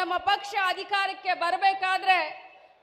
ನಮ್ಮ ಪಕ್ಷ ಅಧಿಕಾರಕ್ಕೆ ಬರಬೇಕಾದ್ರೆ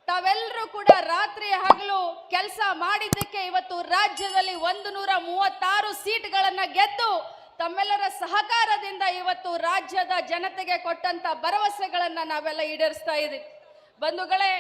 ತಾವೆಲ್ಲರೂ ಕೂಡ ರಾತ್ರಿ ಹಗಲು ಕೆಲಸ ಮಾಡಿದ್ದಕ್ಕೆ ಇವತ್ತು ರಾಜ್ಯದಲ್ಲಿ ಒಂದು ನೂರ ಮೂವತ್ತಾರು ಸೀಟ್ಗಳನ್ನ ಗೆದ್ದು ತಮ್ಮೆಲ್ಲರ ಸಹಕಾರದಿಂದ ಇವತ್ತು ರಾಜ್ಯದ ಜನತೆಗೆ ಕೊಟ್ಟಂತ ಭರವಸೆಗಳನ್ನ ನಾವೆಲ್ಲ ಈಡೇರಿಸ್ತಾ ಇದ್ದೀವಿ ಬಂಧುಗಳೇ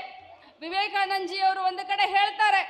ವಿವೇಕಾನಂದಜಿ ಅವರು ಒಂದು ಕಡೆ ಹೇಳ್ತಾರೆ,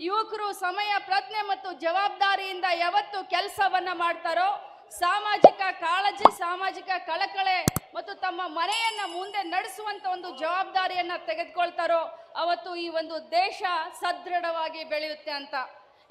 ಯುವಕರು ಸಮಯ, ಪ್ರಜ್ಞೆ ಮತ್ತು ಜವಾಬ್ದಾರಿಯಿಂದ ಯಾವತ್ತು ಕೆಲಸವನ್ನ ಮಾಡ್ತಾರೋ ಸಾಮಾಜಿಕ ಕಾಳಜಿ, ಸಾಮಾಜಿಕ ಕಳಕಳೆ ಮತ್ತು ತಮ್ಮ ಮನೆಯನ್ನ ಮುಂದೆ ನಡೆಸುವಂತ ಒಂದು ಜವಾಬ್ದಾರಿಯನ್ನ ತೆಗೆದುಕೊಳ್ತಾರೋ ಅವತ್ತು ಈ ಒಂದು ದೇಶ ಸದೃಢವಾಗಿ ಬೆಳೆಯುತ್ತೆ ಅಂತ.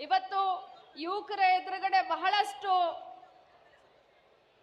ಇವತ್ತು ಯುವಕರ ಎದುರುಗಡೆ ಬಹಳಷ್ಟು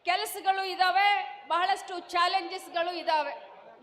ಕೆಲಸಗಳು ಇದಾವೆ, ಬಹಳಷ್ಟು ಚಾಲೆಂಜಸ್ಗಳು ಇದಾವೆ.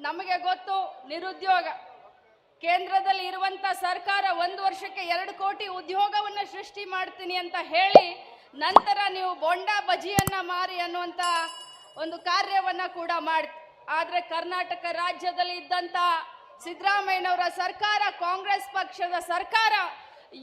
ನಮಗೆ ಗೊತ್ತು, ನಿರುದ್ಯೋಗ. ಕೇಂದ್ರದಲ್ಲಿ ಇರುವಂತ ಸರ್ಕಾರ ಒಂದು ವರ್ಷಕ್ಕೆ ಎರಡು ಕೋಟಿ ಉದ್ಯೋಗವನ್ನು ಸೃಷ್ಟಿ ಮಾಡ್ತೀನಿ ಅಂತ ಹೇಳಿ ನಂತರ ನೀವು ಬೊಂಡ ಬಜಿಯನ್ನ ಮಾರಿ ಅನ್ನುವಂತ ಒಂದು ಕಾರ್ಯವನ್ನ ಕೂಡ ಮಾಡಿ. ಆದ್ರೆ ಕರ್ನಾಟಕ ರಾಜ್ಯದಲ್ಲಿ ಇದ್ದಂತ ಸಿದ್ದರಾಮಯ್ಯನವರ ಸರ್ಕಾರ, ಕಾಂಗ್ರೆಸ್ ಪಕ್ಷದ ಸರ್ಕಾರ,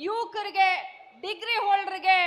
ಯುವಕರಿಗೆ, ಡಿಗ್ರಿ ಹೋಲ್ಡರ್ಗೆ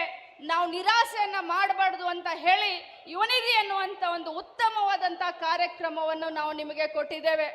ನಾವು ನಿರಾಸೆಯನ್ನ ಮಾಡಬಾರ್ದು ಅಂತ ಹೇಳಿ ಯುವನಿಧಿ ಅನ್ನುವಂಥ ಒಂದು ಉತ್ತಮವಾದಂಥ ಕಾರ್ಯಕ್ರಮವನ್ನು ನಾವು ನಿಮಗೆ ಕೊಟ್ಟಿದ್ದೇವೆ.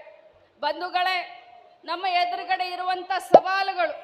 ಬಂಧುಗಳೇ, ನಮ್ಮ ಎದುರುಗಡೆ ಇರುವಂತ ಸವಾಲುಗಳು,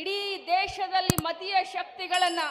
ಇಡೀ ದೇಶದಲ್ಲಿ ಮತೀಯ ಶಕ್ತಿಗಳನ್ನ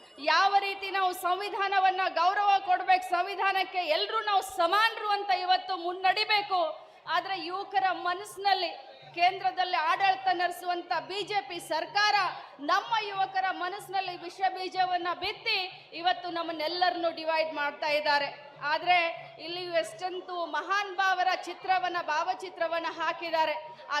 ಯಾವ ರೀತಿ ನಾವು ಸಂವಿಧಾನವನ್ನ ಗೌರವ ಕೊಡ್ಬೇಕು, ಸಂವಿಧಾನಕ್ಕೆ ಎಲ್ಲರೂ ನಾವು ಸಮಾನರು ಅಂತ ಇವತ್ತು ಮುನ್ನಡಿಬೇಕು. ಆದ್ರೆ ಯುವಕರ ಮನಸ್ಸಿನಲ್ಲಿ, ಕೇಂದ್ರದಲ್ಲಿ ಆಡಳಿತ ನಡೆಸುವಂತ ಬಿಜೆಪಿ ಸರ್ಕಾರ ನಮ್ಮ ಯುವಕರ ಮನಸ್ಸಿನಲ್ಲಿ ವಿಷ ಬೀಜವನ್ನ ಬಿತ್ತಿ ಇವತ್ತು ನಮ್ಮನ್ನೆಲ್ಲರನ್ನು ಡಿವೈಡ್ ಮಾಡ್ತಾ ಇದ್ದಾರೆ. ಆದ್ರೆ ಇಲ್ಲಿ ಎಷ್ಟಂತೂ ಮಹಾನ್ ಭಾವರ ಚಿತ್ರವನ್ನ, ಭಾವಚಿತ್ರವನ್ನ ಹಾಕಿದ್ದಾರೆ. ಆ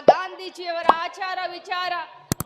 ಗಾಂಧೀಜಿಯವರ ಆಚಾರ ವಿಚಾರ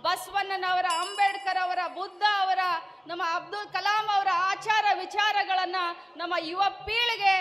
ಬಸವಣ್ಣನವರ, ಅಂಬೇಡ್ಕರ್ ಅವರ, ಬುದ್ಧ ಅವರ, ನಮ್ಮ ಅಬ್ದುಲ್ ಕಲಾಂ ಅವರ ಆಚಾರ ವಿಚಾರಗಳನ್ನು ನಮ್ಮ ಯುವ ಪೀಳಿಗೆ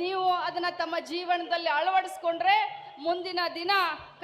ನೀವು ಅದನ್ನ ತಮ್ಮ ಜೀವನದಲ್ಲಿ ಅಳವಡಿಸ್ಕೊಂಡ್ರೆ ಮುಂದಿನ ದಿನ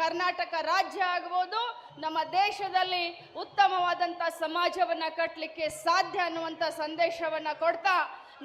ಕರ್ನಾಟಕ ರಾಜ್ಯ ಆಗ್ಬೋದು, ನಮ್ಮ ದೇಶದಲ್ಲಿ ಉತ್ತಮವಾದಂಥ ಸಮಾಜವನ್ನ ಕಟ್ಟಲಿಕ್ಕೆ ಸಾಧ್ಯ ಅನ್ನುವಂಥ ಸಂದೇಶವನ್ನ ಕೊಡ್ತಾ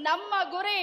ನಮ್ಮ ಗುರಿ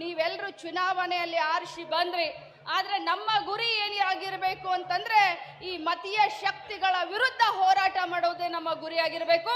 ನೀವೆಲ್ಲರೂ ಚುನಾವಣೆಯಲ್ಲಿ ಆರಿಸಿ ಬಂದ್ರಿ. ಆದರೆ ನಮ್ಮ ಗುರಿ ಏನಾಗಿರಬೇಕು ಅಂತಂದ್ರೆ ಈ ಮತೀಯ ಶಕ್ತಿಗಳ ವಿರುದ್ಧ ಹೋರಾಟ ಮಾಡುವುದೇ ನಮ್ಮ ಗುರಿಯಾಗಿರಬೇಕು.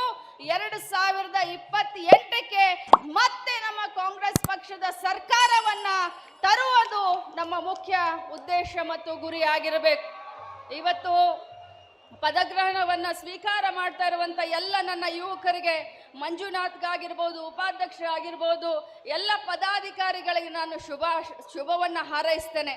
ಎರಡು ಸಾವಿರದ ಇಪ್ಪತ್ತೆಂಟಕ್ಕೆ ಮತ್ತೆ ನಮ್ಮ ಕಾಂಗ್ರೆಸ್ ಪಕ್ಷದ ಸರ್ಕಾರವನ್ನ ತರುವುದು ನಮ್ಮ ಮುಖ್ಯ ಉದ್ದೇಶ ಮತ್ತು ಗುರಿ ಆಗಿರಬೇಕು. ಇವತ್ತು ಪದಗ್ರಹಣವನ್ನ ಸ್ವೀಕಾರ ಮಾಡ್ತಾ ಇರುವಂಥ ಎಲ್ಲ ನನ್ನ ಯುವಕರಿಗೆ ಮಂಜುನಾಥ್ಗಾಗಿರ್ಬೋದು ಉಪಾಧ್ಯಕ್ಷ ಆಗಿರ್ಬೋದು ಎಲ್ಲ ಪದಾಧಿಕಾರಿಗಳಿಗೆ ನಾನು ಶುಭ, ಶುಭವನ್ನ ಹಾರೈಸ್ತೇನೆ.